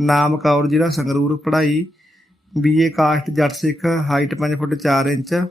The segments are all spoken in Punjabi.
ਨਾਮ ਕੌਰ ਜ਼ਿਲ੍ਹਾ ਸੰਗਰੂਰ, ਪੜ੍ਹਾਈ ਬੀਏ ਕਾਸਟ, ਜੱਟ ਸਿੱਖ, ਹਾਈਟ 5 ਫੁੱਟ 4 ਇੰਚ।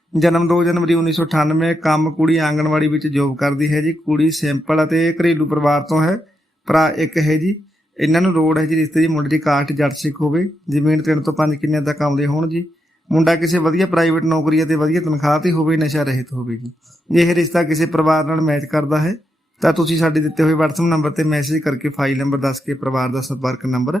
ਜਨਮ 2 ਜਨਵਰੀ 1998 ਕੰਮ ਕੁੜੀ ਆਂਗਣਵਾੜੀ ਵਿੱਚ ਜੋਬ ਕਰਦੀ ਹੈ ਜੀ। ਕੁੜੀ ਸਿੰਪਲ ਅਤੇ ਘਰੇਲੂ ਪਰਿਵਾਰ ਤੋਂ ਹੈ। ਭਰਾ ਇੱਕ ਹੈ ਜੀ। ਇਹਨਾਂ ਨੂੰ ਲੋੜ ਹੈ ਜੀ, ਰਿਸ਼ਤੇ ਦੀ ਮੁੰਡੇ ਦੀ ਕਾਸਟ ਜੱਟ ਸਿੱਖ ਹੋਵੇ। ਜ਼ਮੀਨ 3 ਤੋਂ 5 ਕਿੱਲਿਆਂ ਤੱਕ ਆਉਂਦੇ ਹੋਣ ਜੀ। ਮੁੰਡਾ ਕਿਸੇ ਵਧੀਆ ਪ੍ਰਾਈਵੇਟ ਨੌਕਰੀ ਅਤੇ ਵਧੀਆ ਤਨਖਾਹ ਤੇ ਹੋਵੇ, ਨਸ਼ਾ ਰਹਿਤ ਹੋਵੇ ਜੀ। ਇਹ ਰਿਸ਼ਤਾ ਕਿਸੇ ਪਰਿਵਾਰ ਨਾਲ ਮੈਚ ਕਰਦਾ ਹੈ। ਤਾਂ ਤੁਸੀਂ ਸਾਡੇ ਦਿੱਤੇ ਹੋਏ WhatsApp ਨੰਬਰ ਤੇ ਮੈਸੇਜ ਕਰਕੇ ਫਾਈਲ ਨੰਬਰ ਦੱਸ ਕੇ ਪਰਿਵਾਰ ਦਾ ਸੰਪਰਕ ਨੰਬਰ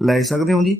ਲੈ ਸਕਦੇ ਹੋ ਜੀ।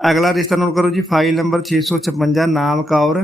ਅਗਲਾ ਰਿਸ਼ਤਾ ਨੋਟ ਕਰੋ ਜੀ ਫਾਈਲ ਨੰਬਰ 656 ਨਾਮ ਕੌਰ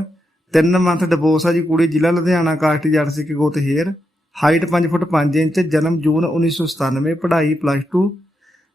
3 ਮੰਥ ਡਿਵੋਰਸ ਆ ਜੀ ਕੁੜੀ, ਜ਼ਿਲ੍ਹਾ ਲੁਧਿਆਣਾ, ਕਾਸਟ ਜੱਟ ਕਿ ਗੋਤ ਹੇਅਰ ਹਾਈਟ 5 ਫੁੱਟ 5 ਇੰਚ, ਜਨਮ ਜੂਨ 1997 ਪੜ੍ਹਾਈ ਪਲੱਸ 2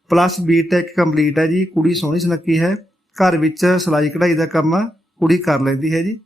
ਪਲੱਸ ਬੀਟੈਕ ਕੰਪਲੀਟ ਹੈ ਜੀ, ਕੁੜੀ ਸੋਹਣੀ ਸੁਨੱਖੀ ਹੈ, ਘਰ ਵਿੱਚ ਸਿਲਾਈ ਕਢਾਈ ਦਾ ਕੰਮ ਕੁੜੀ ਕਰ ਲੈਂਦੀ ਹੈ ਜੀ।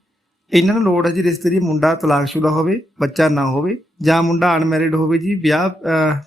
ਇਹਨਾਂ ਨੂੰ ਲੋੜ ਹੈ ਜੀ ਰਿਸ਼ਤੇ ਦੀ ਮੁੰਡਾ ਤਲਾਕਸ਼ੁਦਾ ਹੋਵੇ, ਬੱਚਾ ਨਾ ਹੋਵੇ, ਜਾਂ ਮੁੰਡਾ ਅਨਮੈਰਿਡ ਹੋਵੇ ਜੀ, ਵਿਆਹ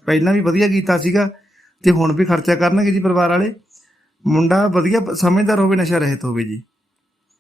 ਪਹਿਲਾਂ ਵੀ ਵਧੀਆ ਕੀਤਾ ਸੀਗਾ ਤੇ ਹੁਣ ਵੀ ਖਰਚਾ ਕਰਨਗੇ ਜੀ ਪਰਿਵਾਰ ਵਾਲੇ। ਮੁੰਡਾ ਵਧੀਆ ਸਮਝਦਾਰ ਹੋਵੇ, ਨਸ਼ਾ ਰਹਿਤ ਹੋਵੇ ਜੀ।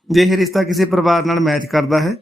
ਜੇ ਇਹ ਰਿਸ਼ਤਾ ਕਿਸੇ ਪਰਿਵਾਰ ਨਾਲ ਮੈਚ ਕਰਦਾ ਹੈ,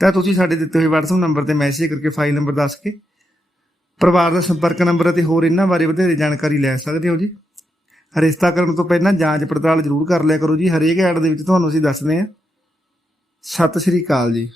ਤਾਂ ਤੁਸੀਂ ਸਾਡੇ ਦਿੱਤੇ ਹੋਏ WhatsApp ਨੰਬਰ ਤੇ ਮੈਸੇਜ ਕਰਕੇ ਫਾਈਲ ਨੰਬਰ ਦੱਸ ਕੇ ਪਰਿਵਾਰ ਦਾ ਸੰਪਰਕ ਨੰਬਰ ਅਤੇ ਹੋਰ ਇਹਨਾਂ ਬਾਰੇ ਵਧੇਰੇ ਜਾਣਕਾਰੀ ਲੈ ਸਕਦੇ ਹੋ ਜੀ। ਰਿਸ਼ਤਾ ਕਰਨ ਤੋਂ ਪਹਿਲਾਂ ਜਾਂਚ ਪੜਤਾਲ ਜ਼ਰੂਰ ਕਰ ਲਿਆ ਕਰੋ ਜੀ। ਹਰੇਕ ਐਡ ਦੇ ਵਿੱਚ ਤੁਹਾਨੂੰ ਅਸੀਂ ਦੱਸਦੇ ਹਾਂ। ਸਤਿ ਸ਼੍ਰੀ ਅਕਾਲ ਜੀ।